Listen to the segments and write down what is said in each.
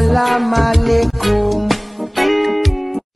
Salam alaikum.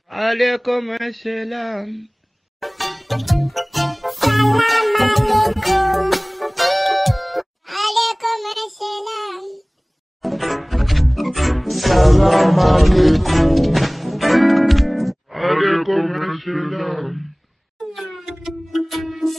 Alaikum assalam. Salam alaikum. Alaikum assalam.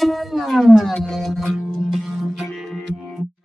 Alaikum assalam.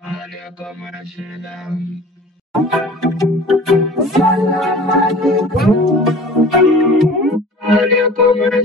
Alaikum assalam. Olha como era